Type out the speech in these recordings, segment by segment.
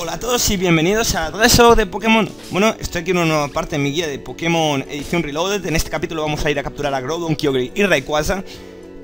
Hola a todos y bienvenidos a Reso de Pokémon. Bueno, estoy aquí en una nueva parte de mi guía de Pokémon Edición Reloaded. En este capítulo vamos a ir a capturar a Groudon, Kyogre y Rayquaza.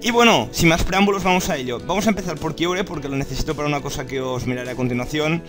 Y bueno, sin más preámbulos vamos a ello. Vamos a empezar por Kyogre porque lo necesito para una cosa que os miraré a continuación.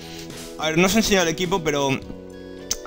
A ver, no os he enseñado el equipo, pero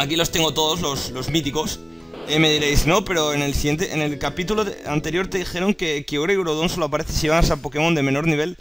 aquí los tengo todos, los, los míticos. Eh, me diréis, no, pero en el siguiente, en el capítulo anterior te dijeron que Kyogre y Groudon solo aparece si vas a Pokémon de menor nivel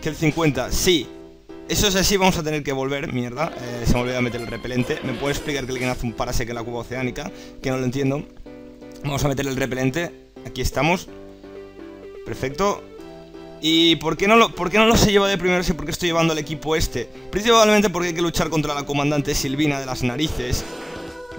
que el 50 Sí, eso es así, vamos a tener que volver, mierda. Eh, Se me olvidó meter el repelente. Me puede explicar que alguien hace un parasec en la cuba oceánica Que no lo entiendo. Vamos a meter el repelente. Aquí estamos. Perfecto. ¿Y por qué no lo, por qué no lo se lleva de primero si por qué estoy llevando el equipo este? Principalmente porque hay que luchar contra la comandante Silvina de las narices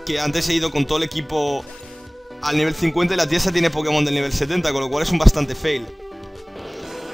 Que antes he ido con todo el equipo al nivel 50 y la tía tiene Pokémon del nivel 70 Con lo cual es un bastante fail.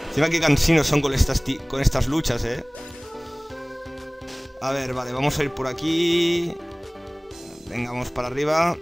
Encima que cansinos son con estas, con estas luchas, eh a ver, vale, vamos a ir por aquí. Venga, vamos para arriba.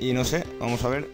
Y no sé, vamos a ver.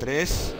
Tres.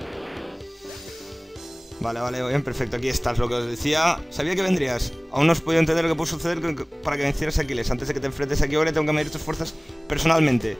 Vale, vale, bien, perfecto, aquí estás, lo que os decía. Sabía que vendrías. Aún no os podido entender lo que puede suceder para que vencieras a Aquiles. Antes de que te enfrentes aquí ahora tengo que medir tus fuerzas personalmente.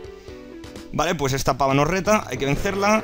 Vale, pues esta pava nos reta, hay que vencerla.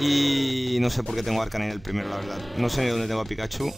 Y no sé por qué tengo a en el primero, la verdad. No sé ni dónde tengo a Pikachu.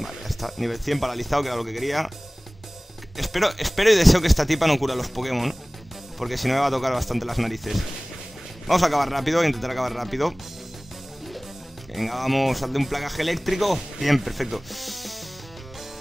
Vale, ya está, nivel 100 paralizado, que era lo que quería Espero, espero y deseo que esta tipa no cura los Pokémon Porque si no me va a tocar bastante las narices. Vamos a acabar rápido, intentar acabar rápido. Venga, vamos, de un placaje eléctrico. Bien, perfecto.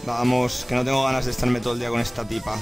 Vamos, que no tengo ganas de estarme todo el día con esta tipa.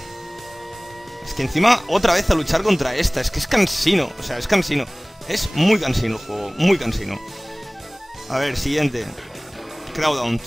Es que encima, otra vez a luchar contra esta Es que es cansino, o sea, es cansino. Es muy cansino el juego, muy cansino. A ver, siguiente. Crowdount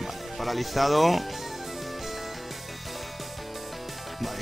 Vale, paralizado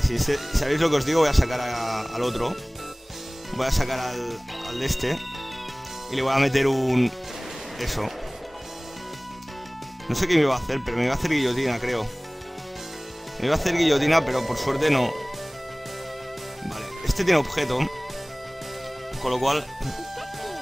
Si, sabéis lo que os digo, voy a sacar al otro. Voy a sacar al, al de este. Y le voy a meter un... Eso. No sé qué me iba a hacer, pero me iba a hacer guillotina, creo. Me iba a hacer guillotina, pero por suerte no. Vale, este tiene objeto. Con lo cual...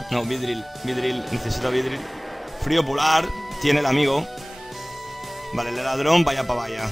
No, Vidril. Vidril, necesita Vidril. Frío polar, tiene el amigo. Vale, el ladrón, vaya para vaya.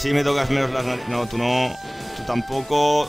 Así me tocas menos las narices. No, tú no. Tú tampoco.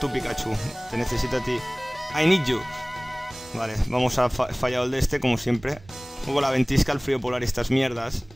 Tú Pikachu. Te necesito a ti. I need you. Vale, vamos a fa fallado el de este, como siempre. Juego la ventisca, el frío polar estas mierdas.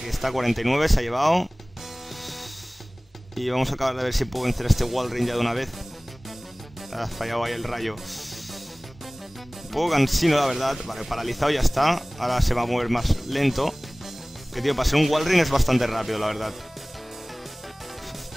Aquí está, 49, se ha llevado. Y vamos a acabar de ver si puedo vencer a este Walrein ya de una vez. Ha fallado ahí el rayo. Un poco cansino, la verdad. Vale, paralizado ya está. Ahora se va a mover más lento. Que tío, para ser un Walrein es bastante rápido, la verdad.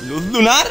¿Luz lunar?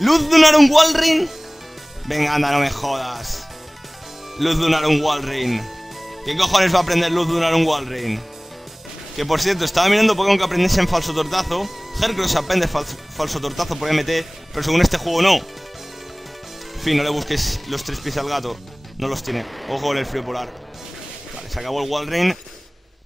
¿Luz lunar un Walrein? Venga, anda, no me jodas. Luz lunar un Walrein. ¿Qué cojones va a aprender luz lunar un Walrein? Que por cierto, estaba mirando Pokémon que aprendiese en falso tortazo. Hercules aprende falso, tortazo por MT, pero según este juego no. En fin, no le busques los tres pies al gato. No los tiene. Ojo con el frío polar. Vale, se acabó el Walrein.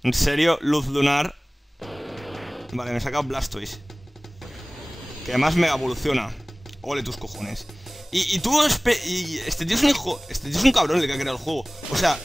En serio, luz lunar. Vale, me he sacado Blastoise. Que además mega evoluciona. Ole tus cojones. Y, tú, y este tío es un hijo Este tío es un cabrón el que ha creado el juego. O sea,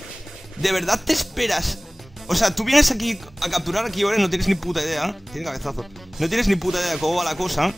¿de verdad te esperas? O sea, tú vienes aquí a capturar aquí ahora no tienes ni puta idea. Tiene cabezazo. No tienes ni puta idea de cómo va la cosa.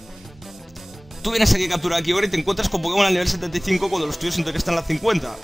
Tú vienes aquí a capturar aquí ahora y te encuentras con Pokémon al nivel 75 Cuando los tuyos en teoría están a las 50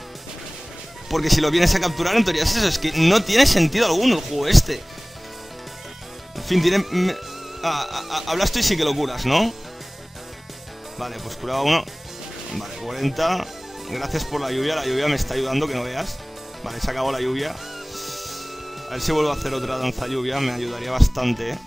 Porque si lo vienes a capturar en teoría es eso Es que no tiene sentido alguno el juego este en fin, tiene... Ah, hablaste y sí que lo curas, ¿no? Vale, pues curaba uno. Vale, 40 Gracias por la lluvia, la lluvia me está ayudando, que no veas. Vale, se acabó la lluvia. A ver si vuelvo a hacer otra danza lluvia Me ayudaría bastante ¿eh?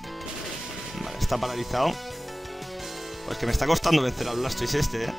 Vale, está paralizado. Pues que me está costando vencer al Blastoise este, ¿eh?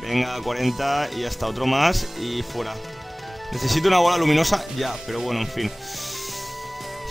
Venga, 40 y hasta otro más Y fuera. Necesito una bola luminosa ya, pero bueno, en fin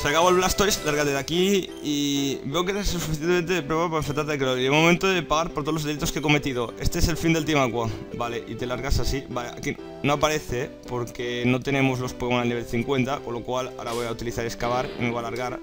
se acabó el Blastoise, lárgate de aquí y veo que eres suficientemente preparado para enfrentarte a Crow. Y momento de pagar por todos los delitos que he cometido. Este es el fin del Team Aqua. Vale, y te largas así. Vale, aquí no aparece porque no tenemos los Pokémon al nivel 50, con lo cual ahora voy a utilizar excavar y me voy a alargar.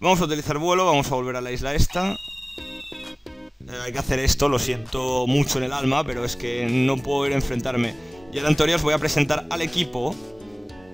Vamos a utilizar vuelo, vamos a volver a la isla esta. Eh, hay que hacer esto, lo siento mucho en el alma, pero es que no puedo ir a enfrentarme. Y ahora en teoría os voy a presentar al equipo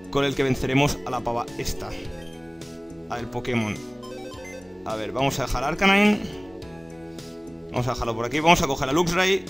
con el que venceremos a la pava esta. A el Pokémon. A ver, vamos a dejar Arcanine. Vamos a dejarlo por aquí. Vamos a coger a Luxray.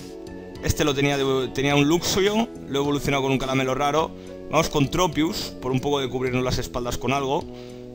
Este lo tenía, tenía un Luxio. Lo he evolucionado con un caramelo raro. Vamos con Tropius, por un poco de cubrirnos las espaldas con algo.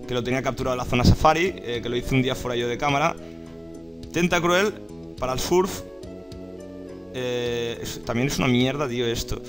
Que lo tenía capturado en la zona Safari, eh, que lo hice un día fuera yo de cámara. Tentacruel, para el surf. Eh, también es una mierda, tío, esto.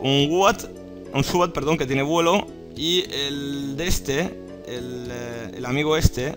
Un Watt, un Subat, perdón, que tiene vuelo. Y el de este, el, eh, el amigo este,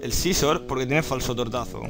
el Scissor, porque tiene falso tortazo.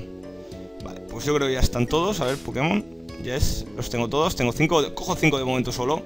Vale, pues yo creo que ya están todos. A ver, Pokémon. Yes, los tengo todos. Tengo cinco, cojo cinco de momento solo.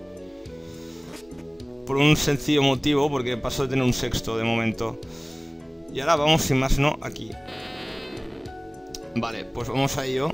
Por un sencillo motivo, porque paso de tener un sexto de momento. Y ahora vamos sin más no aquí. Vale, pues vamos a ello.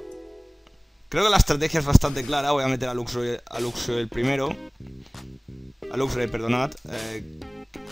Creo que la estrategia es bastante clara. Voy a meter a a el primero. A Luxray, perdonad. Eh,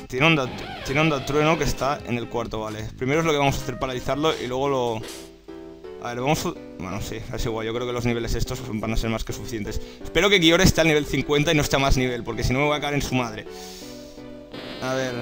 tiene, onda, tiene onda trueno que está en el cuarto, vale. Primero es lo que vamos a hacer paralizarlo y luego lo... A ver, vamos... A... Bueno, sí, es igual. Yo creo que los niveles estos van a ser más que suficientes. Espero que Giore esté al nivel 50 y no esté a más nivel, porque si no me voy a caer en su madre. A ver...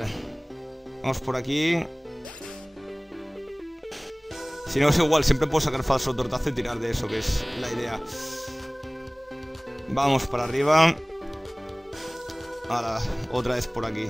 Vamos por aquí. Si no es igual, siempre puedo sacar falso tortazo y tirar de eso, que es la idea. Vamos para arriba. Ahora, otra vez por aquí.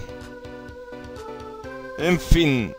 En fin.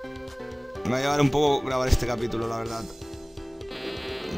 Me va a llevar un poco grabar este capítulo, la verdad.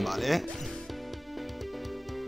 Vale.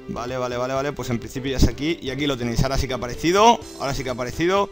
Vale, vale, vale, vale. Pues en principio ya es aquí. Y aquí lo tenéis. Ahora sí que ha aparecido. Ahora sí que ha aparecido.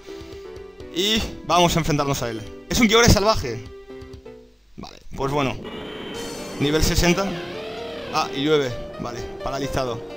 Y vamos a enfrentarnos a él. Es un Kyogre salvaje. Vale, pues bueno. Nivel 60. Ah, y llueve. Vale, paralizado.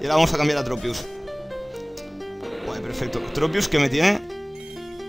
Y ahora vamos a cambiar a Tropius. Vale, perfecto. Tropius que me tiene...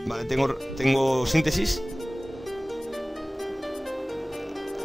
Vale, tengo, tengo síntesis.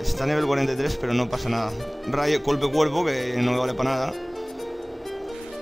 Está a nivel 43, pero no pasa nada. Rayo, golpe cuerpo, que no me vale para nada.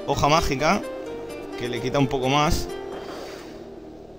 Hoja mágica, que le quita un poco más.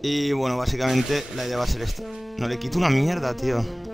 Y bueno, básicamente la idea va a ser esta. No le quito una mierda, tío.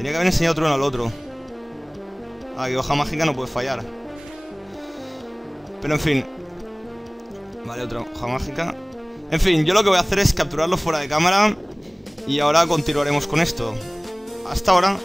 Tenía que haber enseñado otro uno al otro. Ah, que hoja mágica no puede fallar. Pero en fin. Vale, otra hoja mágica. En fin, yo lo que voy a hacer es capturarlo fuera de cámara. Y ahora continuaremos con esto. Hasta ahora.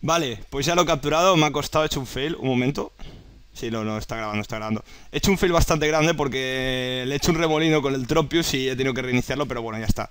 Vale, pues ya lo he capturado. Me ha costado, he hecho un fail. Un momento. Sí, no, no, está grabando, está grabando. He hecho un fail bastante grande porque le he hecho un remolino con el Tropius y he tenido que reiniciarlo, pero bueno, ya está.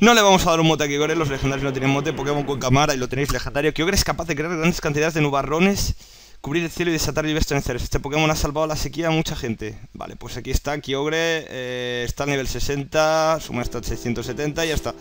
No le vamos a dar un mote a Kyogre, los legendarios no tienen mote, Pokémon con cámara y lo tenéis legendario. Kyogre es capaz de crear grandes cantidades de nubarrones, cubrir el cielo y desatar diversos teneceres. Este Pokémon ha salvado la sequía a mucha gente. Vale, pues aquí está Kyogre, eh, está al nivel 60, suma al 670 y ya está.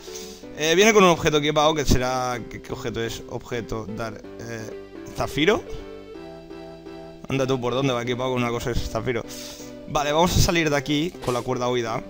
Eh, viene con un objeto equipado que será... ¿Qué, objeto es? Objeto, dar... Eh, Zafiro. Anda tú por dónde va equipado con una cosa de zafiro. Vale, vamos a salir de aquí con la cuerda huida.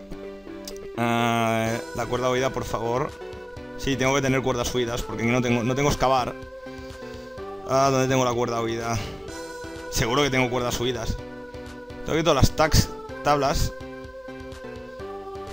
Eh, la cuerda huida, por favor. Sí, tengo que tener cuerdas huidas porque no tengo, no tengo excavar. Ah, ¿dónde tengo la cuerda huida? Seguro que tengo cuerdas huidas. Tengo que todas las tags, tablas.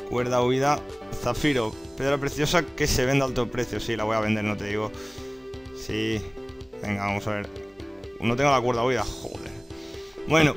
Cuerda huida. Zafiro. Piedra preciosa que se vende a alto precio. Sí, la voy a vender, no te digo. Sí. Venga, vamos a ver. No tengo la cuerda huida. Joder. Bueno,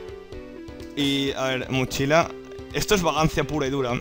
y a ver, mochila. Esto es vagancia pura y dura.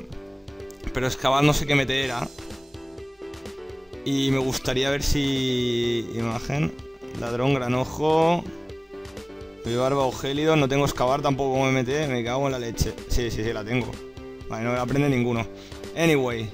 Pero excavar no sé qué meter era. Y me gustaría ver si... Imagen. Ladrón, gran ojo. Mi barba o gélido. No tengo excavar tampoco como mete. Me cago en la leche. Sí, sí, sí, la tengo. Vale, no me aprende ninguno. Anyway.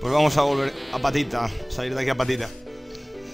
Pues vamos a volver a patita. Salir de aquí a patita.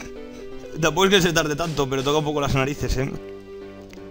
Tampoco es que se tarde tanto, pero toca un poco las narices, ¿eh?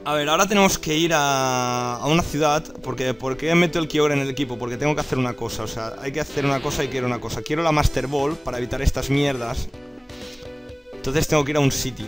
A ver, ahora tenemos que ir a, una ciudad porque ¿Por qué meto el Kyogre en el equipo? Porque tengo que hacer una cosa, o sea, hay que hacer una cosa y quiero una cosa. Quiero la Master Ball para evitar estas mierdas. Entonces tengo que ir a un sitio.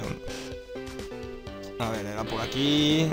A ver, era por aquí.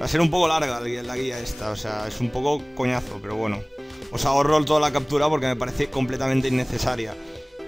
Va a ser un poco larga la guía esta, o sea, es un poco coñazo, pero bueno. Os ahorro toda la captura porque me parece completamente innecesaria.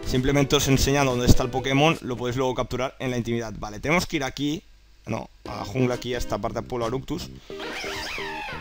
Simplemente os enseñan dónde está el Pokémon, lo podéis luego capturar en la intimidad. Vale, tenemos que ir aquí. No, a la jungla aquí, a esta parte del pueblo Aructus.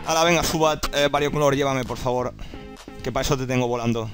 Ahora, venga, Subat, eh, color, llévame, por favor. Que para eso te tengo volando.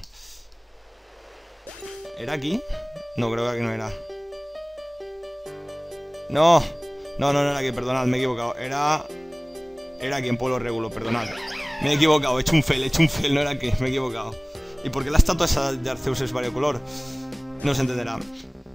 ¿Era aquí? No, creo que aquí no era. No, no, no, no era aquí, perdonad, me he equivocado. Era... Era aquí en Pueblo Regulo, perdonad. Me he equivocado, he hecho un fail, he hecho un fail, no era que, me he equivocado. ¿Y por qué la estatua de Arceus es variocolor? No se entenderá.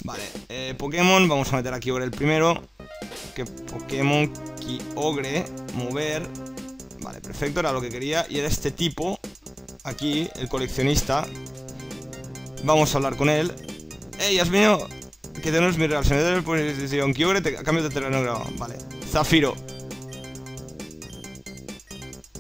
Vale, eh, Pokémon, vamos a meter aquí Ogre el primero. Que Pokémon Kyogre, mover. Vale, perfecto, era lo que quería. Y era este tipo, aquí, el coleccionista. Vamos a hablar con él. ¡Ey, has venido! Que tenemos mi real. Se me da el posición. Kyogre te, a cambio de terreno grabado. Vale. Zafiro.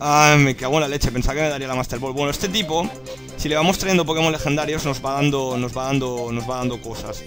Ay, me cago en la leche, pensaba que me daría la Master Ball. Bueno, este tipo, si le vamos trayendo Pokémon legendarios, nos va dando, nos va dando, nos va dando cosas.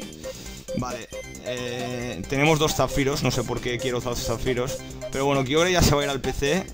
Vale, eh, tenemos dos zafiros, no sé por qué quiero dos zafiros. Pero bueno, Kyogre ya se va a ir al PC,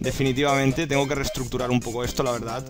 definitivamente. Tengo que reestructurar un poco esto, la verdad.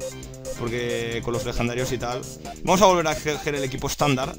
Porque con los legendarios y tal. Vamos a volver a coger el equipo estándar.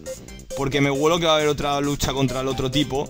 Porque me huelo que va a haber otra lucha contra el otro tipo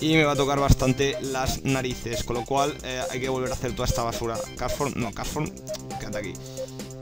y me va a tocar bastante las narices, con lo cual eh, hay que volver a hacer toda esta basura. Cashform, no, Cashform, quédate aquí.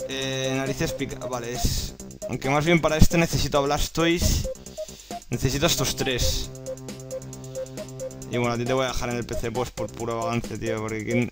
Eh, narices pica, vale, es... Aunque más bien para este necesito a Blastoise. Necesito estos tres. Y bueno, a ti te voy a dejar en el PC pues por puro avance, tío, porque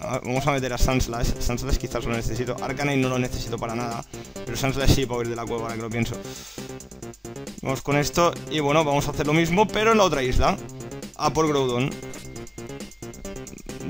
Vamos a meter a Sunslash. Sunslash quizás lo necesito. Arcanine no lo necesito para nada. Pero Sunslash sí para ir de la cueva, ahora que lo pienso. Vamos con esto. Y bueno, vamos a hacer lo mismo, pero en la otra isla a por Groudon.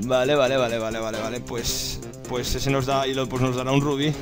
Vale, vale, vale, vale, vale, vale. Pues, pues ese nos da, y lo, pues nos dará un Ruby.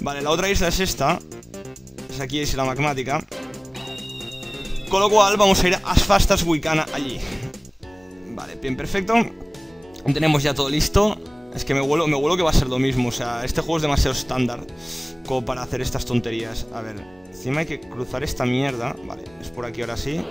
Vale, la otra isla es esta. Es aquí, es la magmática. Con lo cual vamos a ir a fast as allí. Vale, bien, perfecto. Tenemos ya todo listo. Es que me huelo, me huelo que va a ser lo mismo. O sea, este juego es demasiado estándar como para hacer estas tonterías. A ver, encima hay que cruzar esta mierda. Vale, es por aquí ahora sí.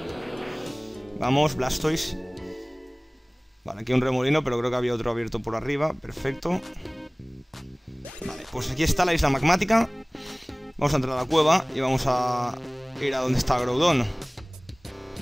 Vamos, Blastoise. Vale, aquí un remolino, pero creo que había otro abierto por arriba. Perfecto. Vale, pues aquí está la isla magmática. Vamos a entrar a la cueva y vamos a ir a donde está Groudon.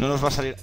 No nos va a salir...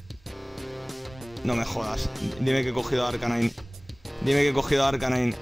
No me jodas. Dime que he cogido a Arcanine. Dime que he cogido a Arcanine.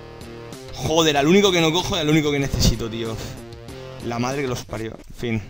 Joder, al único que no cojo y al único que necesito, tío. La madre que los parió. Fin.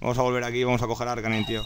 Vamos a volver aquí vamos a coger a Arcanine, tío.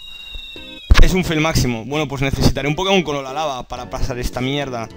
Es un fail máximo. Bueno, pues necesitaré un Pokémon con la lava para pasar esta mierda.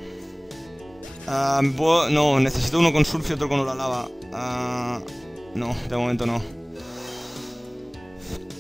Ah, no, necesito uno con surf y otro con la lava. Ah, no, de momento no.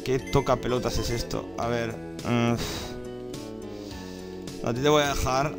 ¿Qué toca pelotas es esto? A ver. Uh, a ti te voy a dejar.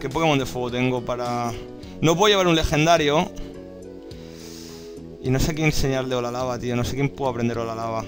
¿Qué Pokémon de fuego tengo para...? No puedo llevar un legendario. Y no sé qué enseñarle la lava, tío. No sé quién puedo aprender la lava.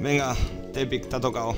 Venga, Tepic, te ha tocado.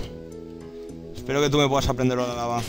Espero que tú me puedas aprender la lava.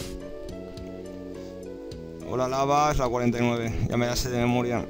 Hola lava es la 49. Ya me la sé de memoria.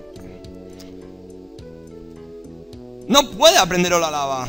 ¡No puede aprender la lava!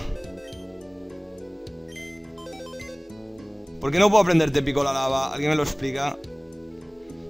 ¿Por qué no puedo aprender Tepic la lava? ¿Alguien me lo explica?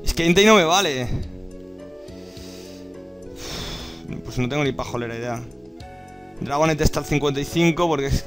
Es que Entei no me vale. Pues no tengo ni pajolera idea. Dragonet está al 55 porque es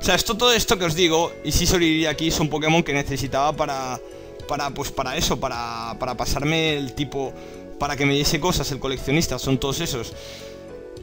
o sea, esto, todo esto que os digo, y si iría aquí es un Pokémon que necesitaba para, para, pues para eso, para, para pasarme el tipo, para que me diese cosas, el coleccionista, son todos esos.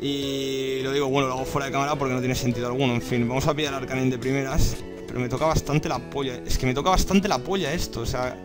Y lo digo, bueno, lo hago fuera de cámara porque no tiene sentido alguno, en fin, vamos a pillar Arcanine de primeras, pero me toca bastante la polla, es que me toca bastante la polla esto, o sea,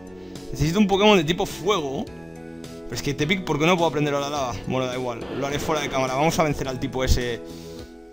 necesito un Pokémon de tipo fuego. Pero es que Tepic, ¿por qué no puedo aprender a la lava? Bueno, da igual, lo haré fuera de cámara, vamos a vencer al tipo ese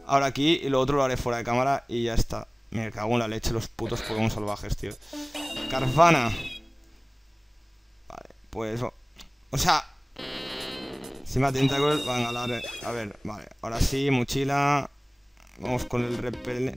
ahora aquí y lo otro lo haré fuera de cámara y ya está. Me cago en la leche los putos Pokémon salvajes, tío. Carvana. Vale, pues... O sea... Encima Tentacle van a dar... A ver, vale. Ahora sí, mochila. Vamos con el Repeler.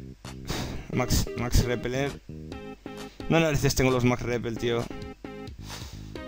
Max, Max Repeler. No veces tengo los Max Repel, tío.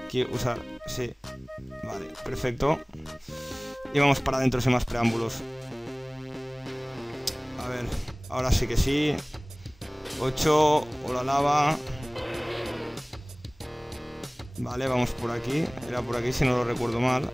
Quiero usar... Sí. Vale, perfecto. Y vamos para adentro sin más preámbulos. A ver, ahora sí que sí. 8, o la lava. Vale, vamos por aquí. Era por aquí si no lo recuerdo mal.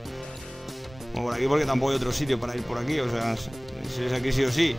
O por aquí porque tampoco hay otro sitio para ir por aquí. O sea, si es aquí sí o sí.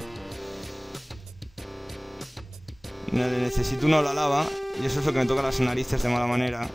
Necesito una la lava. Y eso es lo que me toca las narices de mala manera.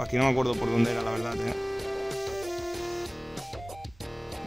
aquí no me acuerdo por dónde era, la verdad, ¿eh?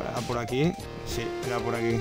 ¿Era por aquí? Sí, era por aquí.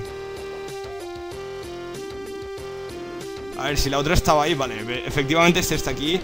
A ver, si la otra estaba ahí, vale Efectivamente este está aquí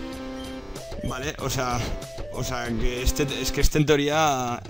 Vale, o sea O sea, que este, es que este en teoría...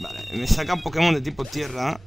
Vale, me saca Pokémon de tipo tierra.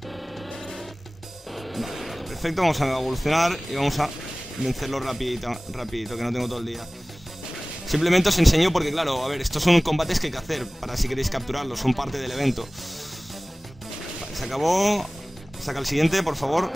Vale, perfecto, vamos a evolucionar y vamos a vencerlo rapidito, rapidito, que no tengo todo el día. Simplemente os enseño porque, claro, a ver, estos son combates que hay que hacer para si queréis capturarlos, son parte del evento. Vale, se acabó. Saca el siguiente, por favor.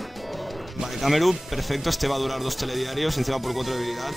Vale, Cameru, perfecto, este va a durar dos telediarios, encima por cuatro de habilidad.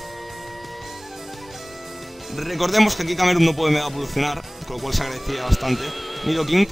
Recordemos que aquí Cameron no puede mega evolucionar, con lo cual se agradecía bastante. Nidoking.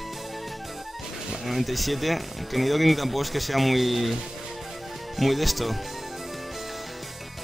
Vale, 97. Aunque Nidoking tampoco es que sea muy... Muy de esto.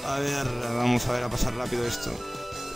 A ver, vamos a ver a pasar rápido esto.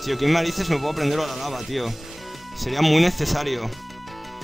Tío, ¿quién narices me puedo aprender a la lava, tío? Sería muy necesario.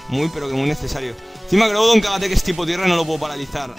Muy, pero que muy necesario. Encima Groudon, cágate que es tipo tierra no lo puedo paralizar.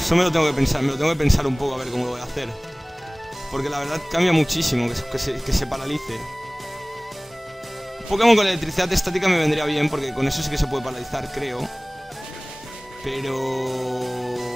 Eso me lo tengo que pensar, me lo tengo que pensar un poco a ver cómo lo voy a hacer. Porque la verdad cambia muchísimo que se, que se, paralice. Pokémon con electricidad estática me vendría bien porque con eso sí que se puede paralizar, creo. Pero...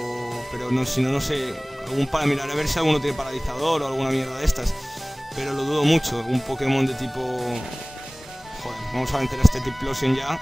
No, si no, no sé. Algún para mirar a ver si alguno tiene paralizador o alguna mierda de estas. Pero lo dudo mucho. Un Pokémon de tipo... Joder, vamos a vencer a este Tiplosion ya.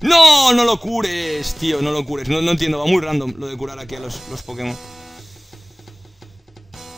¡No! ¡No lo cures, tío! No lo cures. No, no entiendo, va muy random lo de curar aquí a los, los Pokémon.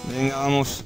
Venga, vamos.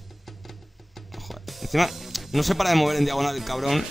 Joder. Encima, no se para de mover en diagonal el cabrón.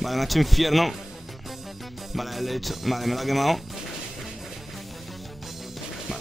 Vale, me ha hecho infierno. Vale, le he hecho... Vale, me lo ha quemado.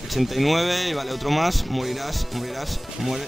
Vale, 89 y vale, otro más. Morirás, morirás, muere.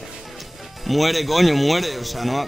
Muere, coño, muere. O sea, no...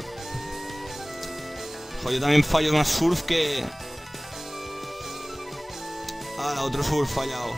Joder, yo también fallo más surf que... Ah, otro surf fallado.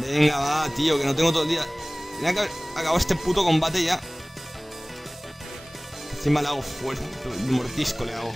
Venga, va, tío, que no tengo todo el día. Tenía que haber acabado este puto combate ya. Encima le hago fuerte. Mortisco le hago.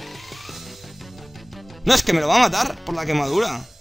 No, es que me lo va a matar por la quemadura.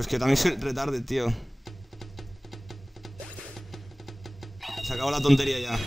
Pues que también soy retarde, tío. Se acabó la tontería ya.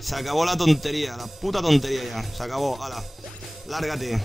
Se acabó la tontería, la puta tontería ya. Se acabó, ala. Lárgate.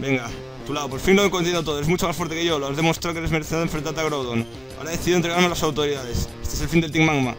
Venga tu lado. Por fin lo he encontrado todo. Es mucho más fuerte que yo. Lo has demostrado que eres merecedor de enfrentarte a Groudon. Ahora he decidido entregarme a las autoridades. Este es el fin del Team Magma.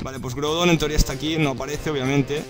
Vale, pues Groudon en teoría está aquí. No aparece, obviamente.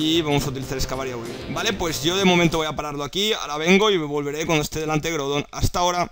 Y vamos a utilizar Excavaria Vale, pues yo de momento voy a pararlo aquí. Ahora vengo y me volveré cuando esté delante de Groudon. Hasta ahora.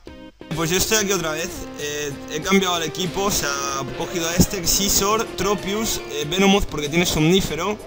Pues yo estoy aquí otra vez, eh, he cambiado el equipo, o sea, he cogido a este, Xisor, Tropius, eh, Venomoth porque tiene Somnífero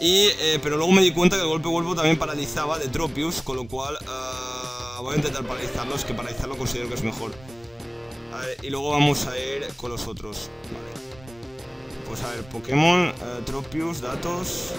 y, eh, pero luego me di cuenta que el golpe vuelvo también paralizaba de Tropius, con lo cual uh, voy a intentar paralizarlos, que paralizarlo considero que es mejor. A ver, y luego vamos a ir con los otros. Vale. Pues a ver, Pokémon, uh, Tropius, datos.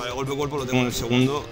Vale, golpe cuerpo lo tengo en el segundo.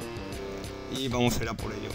Y vamos a ir a por ello.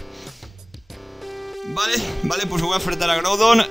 Vale, vale, pues voy a enfrentar a Groudon. Eh,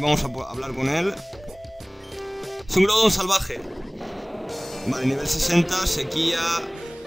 vamos a hablar con él. Es un Groudon salvaje. Vale, nivel 60, sequía.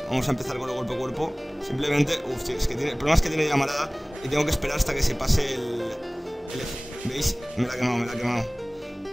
Vamos a empezar con el golpe cuerpo. Simplemente, uff, es que tiene, el problema es que tiene llamarada y tengo que esperar hasta que se pase el, el ¿Veis? Me la ha quemado, me la ha quemado.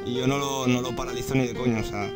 Y yo no lo, no lo paralizo ni de coño, o sea.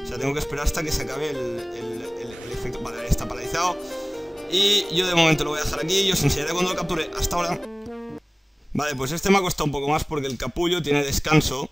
O sea, tengo que esperar hasta que se acabe el efecto. Vale, Y yo de momento lo voy a dejar aquí y os enseñaré cuando lo capture. Hasta ahora. Vale, pues este me ha costado un poco más porque el capullo tiene descanso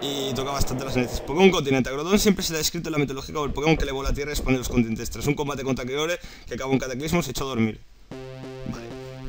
y toca bastante las narices. Pokémon Continente. Agrodon siempre se ha descrito en la mitología como el Pokémon que elevó la Tierra y expande los continentes. Tras un combate contra Kyore que acabó en cataclismo, se echó a dormir.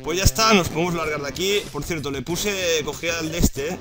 Pues ya está, nos podemos largar de aquí. Por cierto, le puse, cogí al de este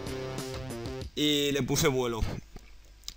y le puse vuelo.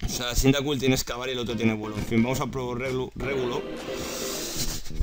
O sea, Sindacuil tiene excavar y el otro tiene vuelo. En fin, vamos a probar Regulo.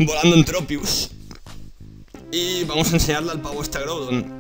Volando en Tropius. Y vamos a enseñarle al pavo este Agrodon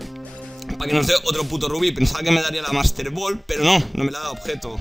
para que nos dé otro puto rubí. Pensaba que me daría la Master Ball, pero no, no me la da objeto.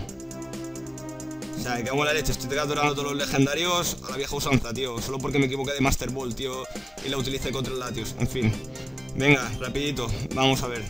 O sea, que hago la leche, estoy capturando todos los legendarios a la vieja usanza, tío. Solo porque me equivoqué de Master Ball, tío, y la utilicé contra el Latios. En fin. Venga, rapidito, vamos a ver.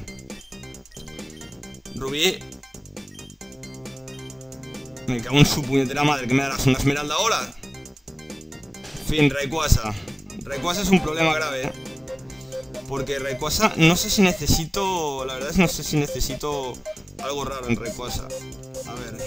Rubí. Me cago en su puñetera madre, que me darás una esmeralda ahora. Fin, Rayquaza. Rayquaza es un problema grave, eh. Porque Rayquaza, no sé si necesito... La verdad es no sé si necesito algo raro en Rayquaza. A ver...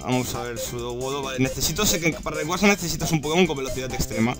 Vamos a ver, Sudowodo, vale, necesito, sé que para Rayquaza necesitas un Pokémon con velocidad extrema,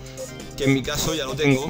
que en mi caso ya lo tengo,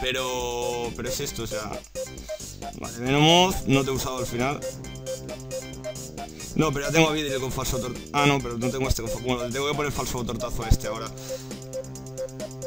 pero, pero es esto, o sea, vale, Venomoth, no te he usado al final, No, pero ya tengo a Videl con falso tortazo. Ah, no, pero no tengo este con falso. Bueno, le tengo que poner falso tortazo a este ahora.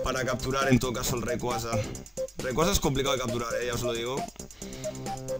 Para capturar en todo caso el Rayquaza. Rayquaza es complicado de capturar, eh, ya os lo digo.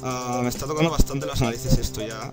Ah, me está tocando bastante las narices esto ya.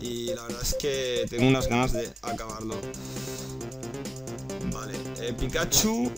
Y la verdad es que tengo unas ganas de acabarlo. Vale, eh, Pikachu...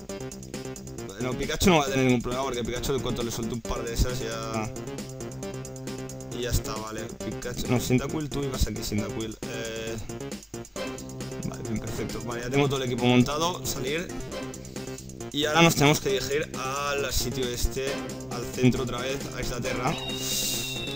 No, Pikachu no va a tener ningún problema porque Pikachu de cuanto le suelto un par de esas ya... Y ya está, vale. Pikachu... No, Cyndaquil, tú ibas aquí, Cyndaquil. Eh... Vale, bien, perfecto. Vale, ya tengo todo el equipo montado. Salir. Y ahora nos tenemos que dirigir al sitio este, al centro otra vez, a esta tierra.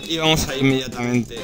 Y vamos a ir inmediatamente.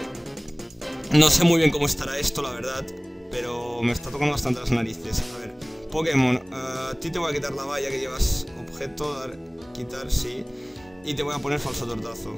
No sé muy bien cómo estará esto, la verdad, pero me está tocando bastante las narices. A ver, Pokémon, eh, a ti te voy a quitar la valla que llevas objeto, dar, quitar, sí. Y te voy a poner falso tortazo.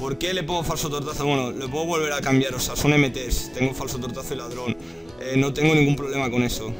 ¿Por qué le pongo falso tortazo? Bueno, le puedo volver a cambiar, o sea, son MTs. Tengo falso tortazo y ladrón. Eh, no tengo ningún problema con eso.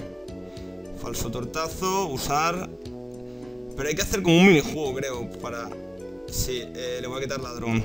Falso tortazo, usar... Pero hay que hacer como un minijuego, creo, para... Sí, eh, le voy a quitar ladrón.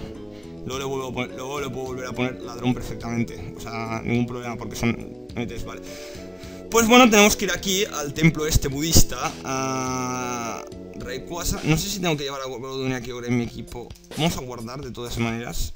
Luego le, vuelvo luego le puedo volver a poner ladrón perfectamente. O sea, ningún problema porque son MTs, vale. Pues bueno, tenemos que ir aquí al templo este budista. A... Rayquaza. No sé si tengo que llevar a Groudon aquí ahora en mi equipo. Vamos a guardar de todas maneras.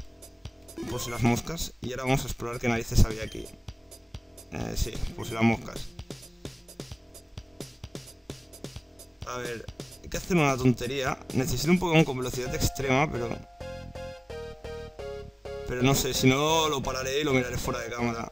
Por si las moscas. Y ahora vamos a explorar qué narices había aquí. Eh, sí, por si las moscas. A ver, hay que hacer una tontería. Necesito un Pokémon con velocidad extrema, pero... Pero no sé, si no lo pararé y lo miraré fuera de cámara.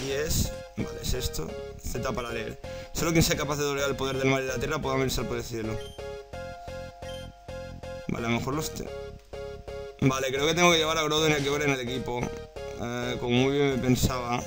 Aquí es... Vale, es esto. Z para leer. Solo quien sea capaz de doblegar el poder del mar y la tierra pueda venirse por el cielo. Vale, a lo mejor los... Vale, creo que tengo que llevar a Groudon y a Kyogre en el equipo. Eh, como muy bien me pensaba.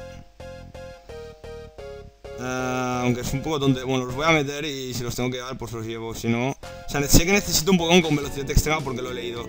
Eh, aunque es un poco tonto. Bueno, los voy a meter y si los tengo que llevar, pues los llevo. Si no... O sea, sé que necesito un Pokémon con velocidad extrema porque lo he leído.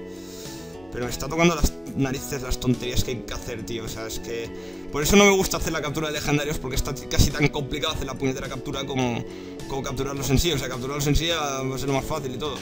Pero me está tocando las narices las tonterías que hay que hacer, tío. O sea, es que... Por eso no me gusta hacer la captura de legendarios porque está casi tan complicado hacer la puñetera captura como, como capturarlos en sí. O sea, capturarlos en sí va a ser lo más fácil y todo.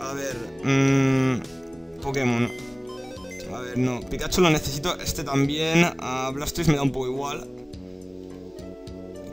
A ver... Mmm, Pokémon. A ver, no. Pikachu lo necesito. Este también. A Blastoise me da un poco igual.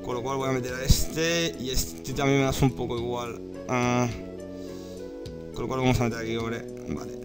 Con lo cual voy a meter a este. Y este también me da un poco igual. Uh, con lo cual vamos a meter aquí, hombre. Vale.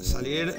Salir.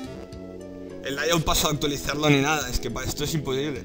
El layout paso a actualizarlo ni nada. Es que para esto es imposible.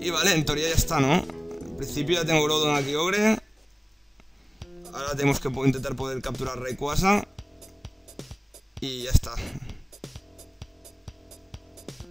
Y vale, en teoría ya está, ¿no? En principio ya tengo Groudon aquí, Ogre. Ahora tenemos que intentar poder capturar Rayquaza. Y ya está.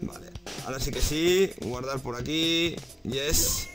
Vale. Ahora sí que sí. Guardar por aquí. Yes.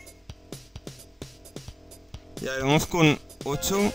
Ya vamos con 8.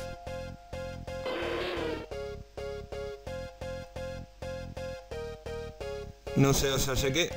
No sé, o sea, sé que...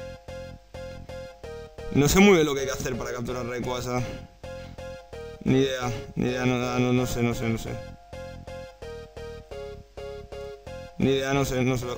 No sé muy bien lo que hay que hacer para capturar Rayquaza. Ni idea, ni idea, no, no, no sé, no sé, no sé. Ni idea, no sé, no sé lo...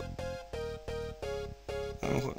A lo mejor...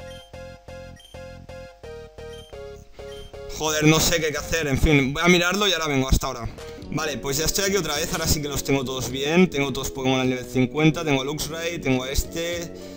Joder, no sé qué hay que hacer, en fin, voy a mirarlo y ahora vengo, hasta ahora. Vale, pues ya estoy aquí otra vez, ahora sí que los tengo todos bien. Tengo todos Pokémon al nivel 50, tengo a Luxray, tengo a este...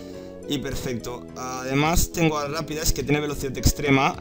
Y perfecto. Además tengo a Rápidas que tiene velocidad extrema.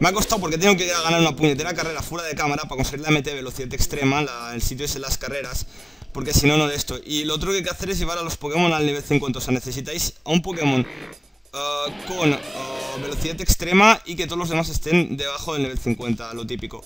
Me ha costado porque tengo que ganar una puñetera carrera fuera de cámara para conseguir la MT velocidad extrema. el sitio es en las carreras. Porque si no, no de esto. Y lo otro que hay que hacer es llevar a los Pokémon al nivel 50. O sea, necesitáis a un Pokémon uh, con uh, velocidad extrema y que todos los demás estén debajo del nivel 50, lo típico.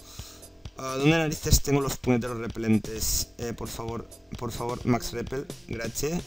Uh, ¿Dónde narices tengo los puñeteros repelentes? Eh, por favor, por favor, Max Repel, gracias.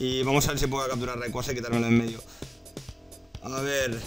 Y vamos a ver si puedo capturar Rayquaza y quitármelo en medio. A ver...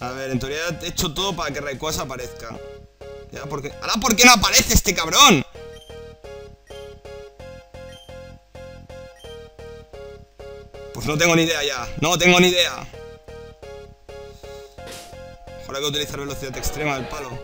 A ver, en teoría he hecho todo para que Rayquaza aparezca. ¿Ya? Porque... ¿Ahora por qué no aparece este cabrón? Pues no tengo ni idea ya. No tengo ni idea. Ahora que utilizar velocidad extrema del palo.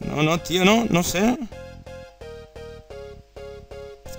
No, no, tío, no, no sé.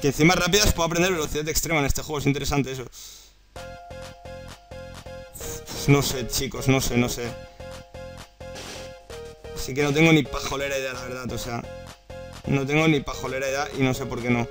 Que encima rápidas puedo aprender velocidad extrema en este juego, es interesante eso. no sé, chicos, no sé, no sé. Así que no tengo ni pajolera idea, la verdad, o sea... No tengo ni pajolera idea y no sé por qué no.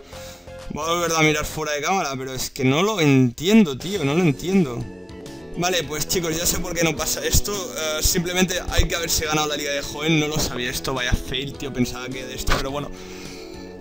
Voy a volver a mirar fuera de cámara, pero es que no lo entiendo, tío, no lo entiendo. Vale, pues chicos, ya sé por qué no pasa esto. Eh, simplemente hay que haberse ganado la Liga de Joven. No lo sabía esto, vaya fail, tío. Pensaba que de esto, pero bueno.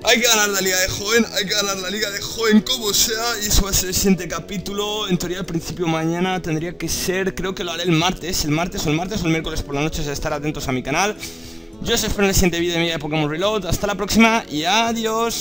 Hay que ganar la Liga de Joven, hay que ganar la Liga de Joven como sea. Y eso va a ser el siguiente capítulo. En teoría, al principio mañana tendría que ser. Creo que lo haré el martes. El martes o el martes o el miércoles por la noche. O estar atentos a mi canal. Yo os espero en el siguiente vídeo de mi de Pokémon Reload. Hasta la próxima y adiós.